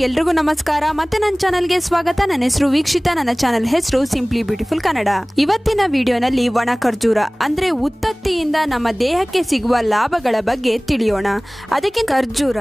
ಎಲ್ರಿಗೂ ನಮಸ್ಕಾರ. ಮತ್ತೆ ನನ್ನ ಚಾನಲ್ಗೆ ಸ್ವಾಗತ. ನನ್ನ ಹೆಸರು ವೀಕ್ಷಿತ. ನನ್ನ ಚಾನಲ್ ಹೆಸರು ಸಿಂಪ್ಲಿ ಬ್ಯೂಟಿಫುಲ್ ಕನ್ನಡ ಇವತ್ತಿನ ವಿಡಿಯೋನಲ್ಲಿ ಒಣ ಖರ್ಜೂರ, ಅಂದ್ರೆ ಉತ್ತತ್ತಿಯಿಂದ ನಮ್ಮ ದೇಹಕ್ಕೆ ಸಿಗುವ ಲಾಭಗಳ ಬಗ್ಗೆ ತಿಳಿಯೋಣ. ಅದಕ್ಕೆ ಖರ್ಜೂರ.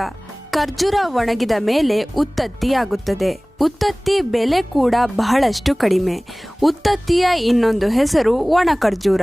ಖರ್ಜೂರ ಒಣಗಿದ ಮೇಲೆ ಉತ್ತತ್ತಿ ಆಗುತ್ತದೆ. ಉತ್ತತ್ತಿ ಬೆಲೆ ಕೂಡ ಬಹಳಷ್ಟು ಕಡಿಮೆ. ಉತ್ತತ್ತಿಯ ಇನ್ನೊಂದು ಹೆಸರು ಒಣ ಖರ್ಜೂರ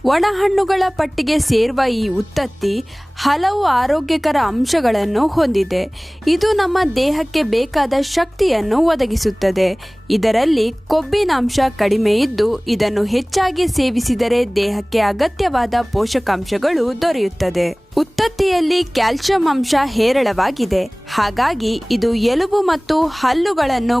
ಒಣ ಹಣ್ಣುಗಳ ಪಟ್ಟಿಗೆ ಸೇರುವ ಈ ಉತ್ತತ್ತಿ ಹಲವು ಆರೋಗ್ಯಕರ ಅಂಶಗಳನ್ನು ಹೊಂದಿದೆ. ಇದು ನಮ್ಮ ದೇಹಕ್ಕೆ ಬೇಕಾದ ಶಕ್ತಿಯನ್ನು ಒದಗಿಸುತ್ತದೆ. ಇದರಲ್ಲಿ ಕೊಬ್ಬಿನಾಂಶ ಕಡಿಮೆ ಇದ್ದು ಇದನ್ನು ಹೆಚ್ಚಾಗಿ ಸೇವಿಸಿದರೆ ದೇಹಕ್ಕೆ ಅಗತ್ಯವಾದ ಪೋಷಕಾಂಶಗಳು ದೊರೆಯುತ್ತದೆ. ಉತ್ತತ್ತಿಯಲ್ಲಿ ಕ್ಯಾಲ್ಸಿಯಂ ಅಂಶ ಹೇರಳವಾಗಿದೆ. ಹಾಗಾಗಿ ಇದು ಎಲುಬು ಮತ್ತು ಹಲ್ಲುಗಳನ್ನು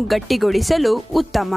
ಗಟ್ಟಿಗೊಳಿಸಲು ಉತ್ತಮ.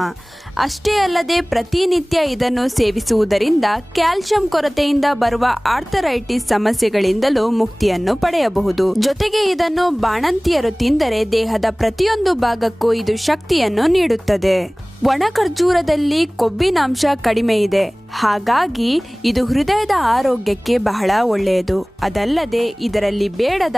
ಅಷ್ಟೇ ಅಲ್ಲದೆ ಪ್ರತಿನಿತ್ಯ ಇದನ್ನು ಸೇವಿಸುವುದರಿಂದ ಕ್ಯಾಲ್ಸಿಯಂ ಕೊರತೆಯಿಂದ ಬರುವ ಆರ್ಥರೈಟಿಸ್ ಸಮಸ್ಯೆಗಳಿಂದಲೂ ಮುಕ್ತಿಯನ್ನು ಪಡೆಯಬಹುದು. ಜೊತೆಗೆ ಇದನ್ನು ಬಾಣಂತಿಯರು ತಿಂದರೆ ದೇಹದ ಪ್ರತಿಯೊಂದು ಭಾಗಕ್ಕೂ ಇದು ಶಕ್ತಿಯನ್ನು ನೀಡುತ್ತದೆ. ಒಣ ಖರ್ಜೂರದಲ್ಲಿ ಕೊಬ್ಬಿನಾಂಶ ಕಡಿಮೆ ಇದೆ. ಹಾಗಾಗಿ ಇದು ಹೃದಯದ ಆರೋಗ್ಯಕ್ಕೆ ಬಹಳ ಒಳ್ಳೆಯದು. ಅದಲ್ಲದೆ ಇದರಲ್ಲಿ ಬೇಡದ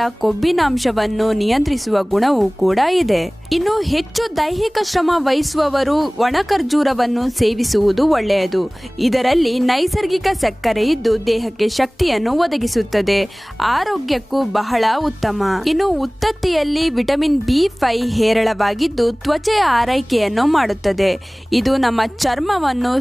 ಕೊಬ್ಬಿನಾಂಶವನ್ನು ನಿಯಂತ್ರಿಸುವ ಗುಣವೂ ಕೂಡ ಇದೆ. ಇನ್ನು ಹೆಚ್ಚು ದೈಹಿಕ ಶ್ರಮ ವಹಿಸುವವರು ಒಣ ಖರ್ಜೂರವನ್ನು ಸೇವಿಸುವುದು ಒಳ್ಳೆಯದು. ಇದರಲ್ಲಿ ನೈಸರ್ಗಿಕ ಸಕ್ಕರೆ ಇದ್ದು ದೇಹಕ್ಕೆ ಶಕ್ತಿಯನ್ನು ಒದಗಿಸುತ್ತದೆ. ಆರೋಗ್ಯಕ್ಕೂ ಬಹಳ ಉತ್ತಮ. ಇನ್ನು ಉತ್ತತ್ತಿಯಲ್ಲಿ ವಿಟಮಿನ್ ಬಿ ಫೈ ಹೇರಳವಾಗಿದ್ದು ತ್ವಚೆಯ ಆರೈಕೆಯನ್ನು ಮಾಡುತ್ತದೆ. ಇದು ನಮ್ಮ ಚರ್ಮವನ್ನು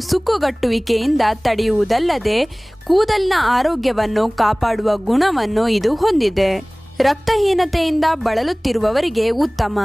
ಸುಕ್ಕುಗಟ್ಟುವಿಕೆಯಿಂದ ತಡೆಯುವುದಲ್ಲದೆ ಕೂದಲಿನ ಆರೋಗ್ಯವನ್ನು ಕಾಪಾಡುವ ಗುಣವನ್ನು ಇದು ಹೊಂದಿದೆ. ರಕ್ತಹೀನತೆಯಿಂದ ಬಳಲುತ್ತಿರುವವರಿಗೆ ಉತ್ತಮ.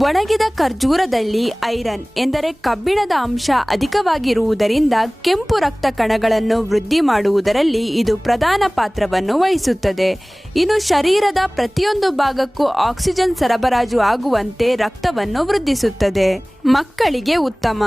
ಒಣಗಿದ ಖರ್ಜೂರದಲ್ಲಿ ಐರನ್ ಎಂದರೆ ಕಬ್ಬಿಣದ ಅಂಶ ಅಧಿಕವಾಗಿರುವುದರಿಂದ ಕೆಂಪು ರಕ್ತ ಕಣಗಳನ್ನು ವೃದ್ಧಿ ಮಾಡುವುದರಲ್ಲಿ ಇದು ಪ್ರಧಾನ ಪಾತ್ರವನ್ನು ವಹಿಸುತ್ತದೆ. ಇನ್ನು ಶರೀರದ ಪ್ರತಿಯೊಂದು ಭಾಗಕ್ಕೂ ಆಕ್ಸಿಜನ್ ಸರಬರಾಜು ಆಗುವಂತೆ ರಕ್ತವನ್ನು ವೃದ್ಧಿಸುತ್ತದೆ. ಮಕ್ಕಳಿಗೆ ಉತ್ತಮ.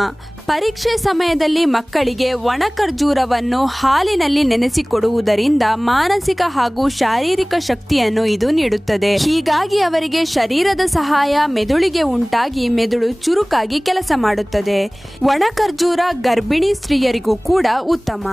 ಪರೀಕ್ಷೆ ಸಮಯದಲ್ಲಿ ಮಕ್ಕಳಿಗೆ ಒಣ ಖರ್ಜೂರವನ್ನು ಹಾಲಿನಲ್ಲಿ ನೆನೆಸಿಕೊಡುವುದರಿಂದ ಮಾನಸಿಕ ಹಾಗೂ ಶಾರೀರಿಕ ಶಕ್ತಿಯನ್ನು ಇದು ನೀಡುತ್ತದೆ. ಹೀಗಾಗಿ ಅವರಿಗೆ ಶರೀರದ ಸಹಾಯ ಮೆದುಳಿಗೆ ಉಂಟಾಗಿ ಮೆದುಳು ಚುರುಕಾಗಿ ಕೆಲಸ ಮಾಡುತ್ತದೆ. ಒಣ ಖರ್ಜೂರ ಗರ್ಭಿಣಿ ಸ್ತ್ರೀಯರಿಗೂ ಕೂಡ ಉತ್ತಮ.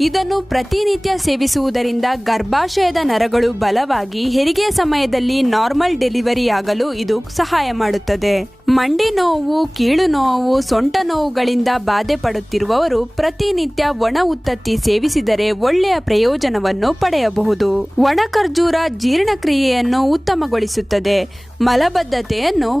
ಇದನ್ನು ಪ್ರತಿನಿತ್ಯ ಸೇವಿಸುವುದರಿಂದ ಗರ್ಭಾಶಯದ ನರಗಳು ಬಲವಾಗಿ ಹೆರಿಗೆ ಸಮಯದಲ್ಲಿ ನಾರ್ಮಲ್ ಡೆಲಿವರಿ ಆಗಲು ಇದು ಸಹಾಯ ಮಾಡುತ್ತದೆ. ಮಂಡಿ ನೋವು, ಕೀಳು ನೋವು, ಸೊಂಟ ನೋವುಗಳಿಂದ ಬಾಧೆ ಪಡುತ್ತಿರುವವರು ಪ್ರತಿನಿತ್ಯ ಒಣ ಉತ್ತತ್ತಿ ಸೇವಿಸಿದರೆ ಒಳ್ಳೆಯ ಪ್ರಯೋಜನವನ್ನು ಪಡೆಯಬಹುದು. ಒಣ ಖರ್ಜೂರ ಜೀರ್ಣಕ್ರಿಯೆಯನ್ನು ಉತ್ತಮಗೊಳಿಸುತ್ತದೆ. ಮಲಬದ್ಧತೆಯನ್ನು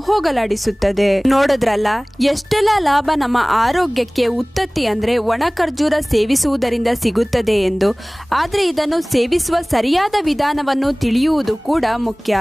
ಹೋಗಲಾಡಿಸುತ್ತದೆ. ನೋಡಿದ್ರಲ್ಲ, ಎಷ್ಟೆಲ್ಲ ಲಾಭ ನಮ್ಮ ಆರೋಗ್ಯಕ್ಕೆ ಉತ್ತತ್ತಿ ಅಂದ್ರೆ ಒಣ ಖರ್ಜೂರ ಸೇವಿಸುವುದರಿಂದ ಸಿಗುತ್ತದೆ ಎಂದು. ಆದರೆ ಇದನ್ನು ಸೇವಿಸುವ ಸರಿಯಾದ ವಿಧಾನವನ್ನು ತಿಳಿಯುವುದು ಕೂಡ ಮುಖ್ಯ.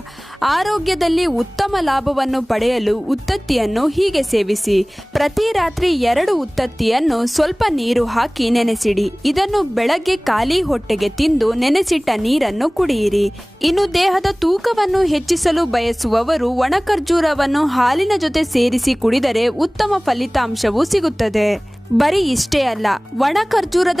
ಆರೋಗ್ಯದಲ್ಲಿ ಉತ್ತಮ ಲಾಭವನ್ನು ಪಡೆಯಲು ಉತ್ತತ್ತಿಯನ್ನು ಹೀಗೆ ಸೇವಿಸಿ, ಪ್ರತಿ ರಾತ್ರಿ ಎರಡು ಉತ್ತತ್ತಿಯನ್ನು ಸ್ವಲ್ಪ ನೀರು ಹಾಕಿ ನೆನೆಸಿಡಿ. ಇದನ್ನು ಬೆಳಗ್ಗೆ ಖಾಲಿ ಹೊಟ್ಟೆಗೆ ತಿಂದು ನೆನೆಸಿಟ್ಟ ನೀರನ್ನು ಕುಡಿಯಿರಿ. ಇನ್ನು ದೇಹದ ತೂಕವನ್ನು ಹೆಚ್ಚಿಸಲು ಬಯಸುವವರು ಒಣ ಖರ್ಜೂರವನ್ನು ಹಾಲಿನ ಜೊತೆ ಸೇರಿಸಿ ಕುಡಿದರೆ ಉತ್ತಮ ಫಲಿತಾಂಶವೂ ಸಿಗುತ್ತದೆ. ಬರೀ ಇಷ್ಟೇ ಅಲ್ಲ ಒಣ ಖರ್ಜೂರದ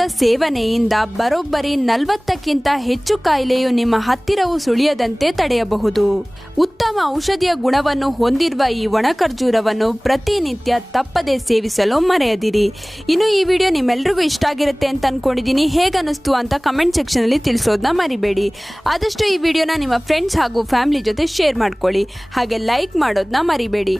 ಸೇವನೆಯಿಂದ ಬರೋಬ್ಬರಿ ನಲವತ್ತಕ್ಕಿಂತ ಹೆಚ್ಚು ಕಾಯಿಲೆಯು ನಿಮ್ಮ ಹತ್ತಿರವು ಸುಳಿಯದಂತೆ ತಡೆಯಬಹುದು. ಉತ್ತಮ ಔಷಧಿಯ ಗುಣವನ್ನು ಹೊಂದಿರುವ ಈ ಒಣ ಖರ್ಜೂರವನ್ನು ಪ್ರತಿನಿತ್ಯ ತಪ್ಪದೆ ಸೇವಿಸಲು ಮರೆಯದಿರಿ. ಇನ್ನು ಈ ವಿಡಿಯೋ ನಿಮ್ಮೆಲ್ರಿಗೂ ಇಷ್ಟ ಆಗಿರುತ್ತೆ ಅಂತ ಅನ್ಕೊಂಡಿದ್ದೀನಿ ಹೇಗನ್ನಿಸ್ತು ಅಂತ ಕಮೆಂಟ್ ಸೆಕ್ಷನಲ್ಲಿ ತಿಳಿಸೋದನ್ನ ಮರಿಬೇಡಿ. ಆದಷ್ಟು ಈ ವಿಡಿಯೋನ ನಿಮ್ಮ ಫ್ರೆಂಡ್ಸ್ ಹಾಗೂ ಫ್ಯಾಮಿಲಿ ಜೊತೆ ಶೇರ್ ಮಾಡ್ಕೊಳ್ಳಿ. ಹಾಗೆ ಲೈಕ್ ಮಾಡೋದನ್ನ ಮರಿಬೇಡಿ.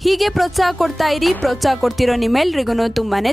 ಹೀಗೆ ಪ್ರೋತ್ಸಾಹ ಕೊಡ್ತಾ ಇರಿ. ಪ್ರೋತ್ಸಾಹ ಕೊಡ್ತಿರೋ ನಿಮ್ಮೆಲ್ರಿಗೂ ತುಂಬಾನೇ